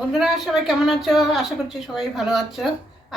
বন্ধুরা, সবাই কেমন আছো? আশা করছি সবাই ভালো আছো।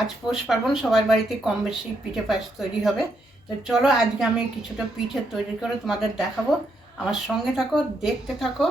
আজ পৌষ পার্বণ, সবার বাড়িতে কম বেশি পিঠে পায়েস তৈরি হবে। তো চলো, আজকে আমি কিছুটা পিঠে তৈরি করে তোমাদের দেখাবো। আমার সঙ্গে থাকো, দেখতে থাকো,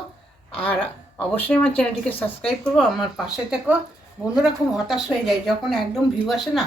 আর অবশ্যই আমার চ্যানেলটিকে সাবস্ক্রাইব করব আমার পাশে থেকো। বন্ধুরা, খুব হতাশ হয়ে যায়, যখন একদম ভিউ আসে না,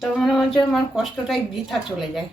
তো মনে হচ্ছে আমার কষ্টটাই বৃথা চলে যায়।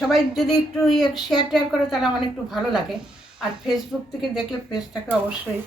সবাই যদি একটু ইয়ে শেয়ার টেয়ার করে, তাহলে আমার একটু ভালো লাগে। আর ফেসবুক থেকে দেখলে পেজটাকে অবশ্যই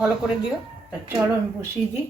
ফলো করে দিও। তা চলো আমি বসিয়ে দিই।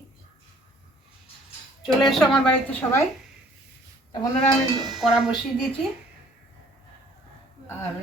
চলে এসো আমার বাড়িতে সবাই। তা বন্ধুরা, আমি কড়া বসিয়ে দিয়েছি। আর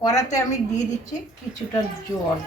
কড়াতে আমি দিয়ে দিচ্ছি কিছুটা জল।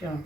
জল।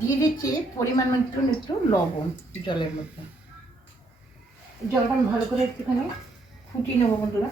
দিয়ে দিচ্ছি পরিমাণ মতো একটু লবণ জলের মধ্যে। জলটা ভালো করে একটুখানি ফুটিয়ে নেব বন্ধুরা।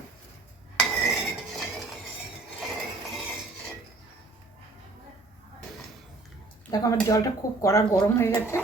দেখো আমার জলটা খুব কড়া গরম হয়ে গেছে।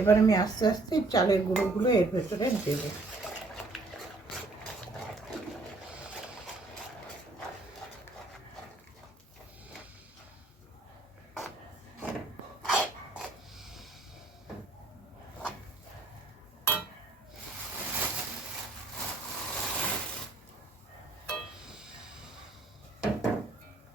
এবার আমি আস্তে আস্তে চালের গুঁড়োগুলো এর ভেতরে দেবো।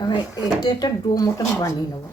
আমি এটা একটা ডো মতন বানিয়ে নেব।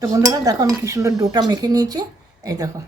তো বন্ধুরা, দেখো আমি কি সুন্দর ডোটা মেখে নিয়েছি। এই দেখো,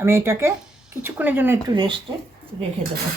আমি এটাকে কিছুক্ষণের জন্য একটু রেস্টে রেখে দেবো।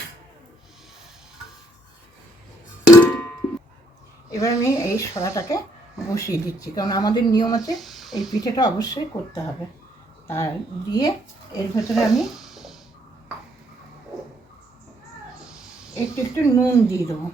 এবার আমি এই সরাটাকে বসিয়ে দিচ্ছি। কারণ আমাদের নিয়ম আছে, এই পিঠেটা অবশ্যই করতে হবে। আর দিয়ে এর ভেতরে আমি একটু একটু নুন দিয়ে দেবো।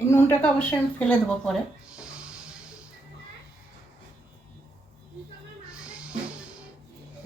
এই নুনটাকে অবশ্যই আমি ফেলে দেবো পরে।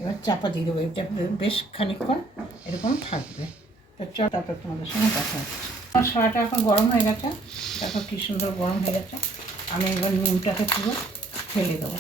এবার চাপা দিয়ে দেবো, এটা বেশ খানিকক্ষণ এরকম থাকবে। তো চ তারপর তোমাদের সঙ্গে কথা হচ্ছে। আমার সারাটা এখন গরম হয়ে গেছে। দেখো কী সুন্দর গরম হয়ে গেছে। আমি এবার নুনটাকে পুরো ফেলে দেবো।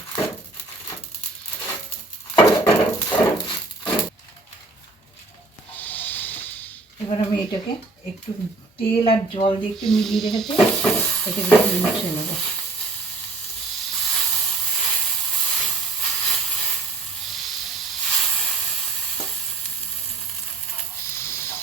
এবার আমি এটাকে একটু তেল আর জল দিয়ে একটু মিলিয়ে রেখেছি, এটাকে একটু মুছে নেব।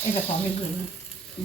এরকম আমি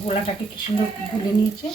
গোলাটাকে কি সুন্দর গুলে নিয়েছে।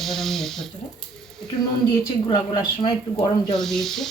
এবার আমি এর ভেতরে একটু নুন দিয়েছি, গোলা গোলার সময় একটু গরম জল দিয়েছি।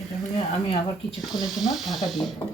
এটা আমি আবার কিছুক্ষণের জন্য ঢাকা দিয়ে দেবো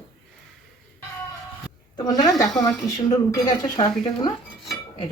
বন্ধুরা দেখো আমার কি সুন্দর উঠে গেছে সরা পিঠাগুলো।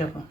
দেখো।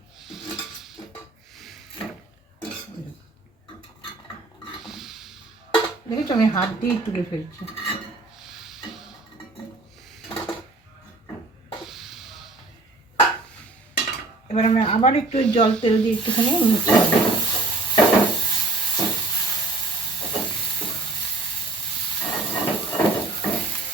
দেখেছ, আমি হাত দিয়ে তুলে ফেলছি। এবার আমি আবার একটু জল তেল দিয়ে একটুখানি মুছে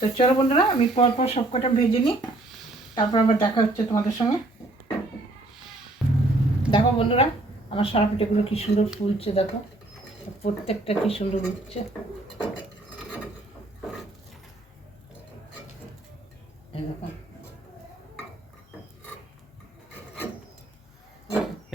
তো চলো বন্ধুরা, আমি পর পর সব কটা ভেজে নিই। তারপর আবার দেখা হচ্ছে তোমাদের সঙ্গে। দেখো বন্ধুরা, আমার সারা কি সুন্দর ফুলছে, দেখো। প্রত্যেকটা কি সুন্দর উঠছে।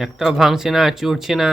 একটাও ভাঙছে না, চুরছে না।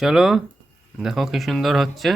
চলো, দেখো কি সুন্দর হচ্ছে।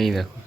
এই দেখো।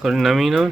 করে নামিয়ে নাও।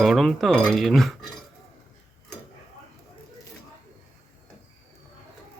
গরম তো, ওই জন্য।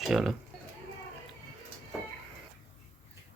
চলো।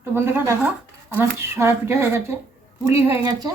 তো বন্ধুরা দেখো, আমার সয়া হয়ে গেছে, পুলি হয়ে গেছে,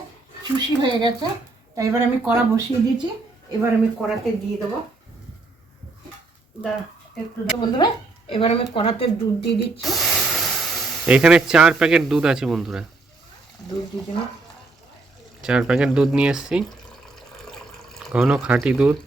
চুষি হয়ে গেছে। তাই এবার আমি কড়া বসিয়ে দিয়েছি। এবার আমি কড়াতে দিয়ে দেবো। একটু বন্ধুরা এবার আমি কড়াতে দুধ দিয়ে দিচ্ছি। এখানে চার প্যাকেট দুধ আছে বন্ধুরা। দুধ দিয়ে দিলাম চার প্যাকেট দুধ নিয়ে এসেছি। ঘন খাঁটি দুধ।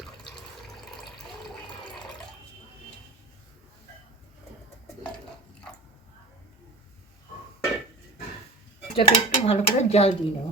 যাতে একটু ভালো করে জাল দিয়ে নেব।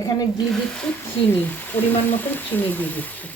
এখানে দিয়ে দিচ্ছি চিনি পরিমাণ মতন চিনি দিয়ে দিচ্ছি।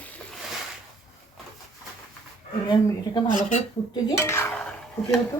এবার এটাকে ভালো করে ফুটতে দিই ফুটে হতো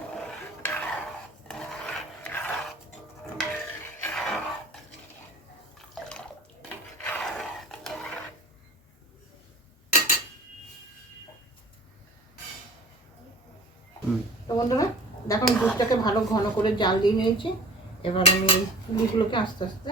তো বন্ধুরা দেখো আমি দুধটাকে ভালো ঘন করে জাল দিয়ে নিয়েছি। এবার আমি পুলিগুলোকে আস্তে আস্তে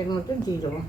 এর মধ্যে দিয়ে দেবো।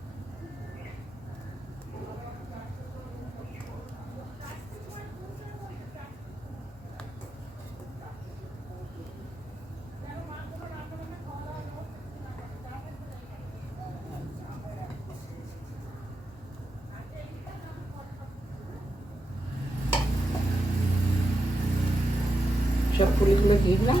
সব পুলিগুলো দিয়ে দিলাম।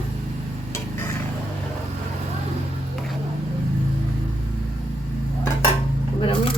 এবার আমি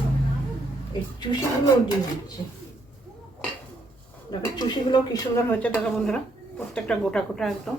এই চুষিগুলো দিয়ে দিচ্ছি। দেখো চুষিগুলো কি সুন্দর হয়েছে, দেখো বন্ধুরা, প্রত্যেকটা গোটা গোটা একদম।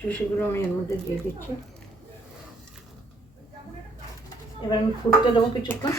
চুষিগুলো আমি এর মধ্যে দিয়ে দিচ্ছি। এবার আমি ফুটতে দেবো কিছুক্ষণ।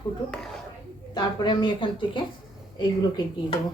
ফুটুক। তারপরে আমি এখান থেকে এইগুলোকে দিয়ে দেবো।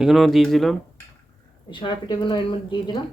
এখানেও দিয়ে দিলাম। এর মধ্যে দিয়ে দিলাম।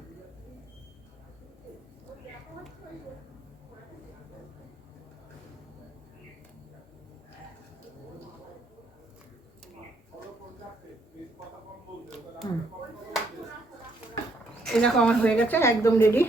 দেখো, আমার হয়ে গেছে, একদম রেডি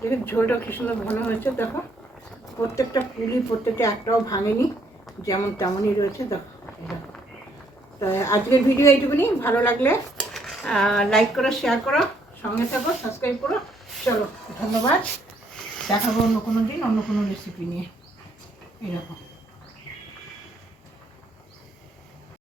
দেখো, ঝোলটা কি সুন্দর ঘন হয়েছে, দেখো। প্রত্যেকটা পুলি, প্রত্যেকটা একটাও ভাঙেনি, যেমন তেমনই রয়েছে, দেখো। তো আজকের ভিডিও এইটুকুনি। ভালো লাগলে লাইক করো শেয়ার করো, সঙ্গে থাকো সাবস্ক্রাইব করো। চলো, ধন্যবাদ। দেখাবো অন্য কোনো দিন, অন্য কোনো রেসিপি নিয়ে। এরকম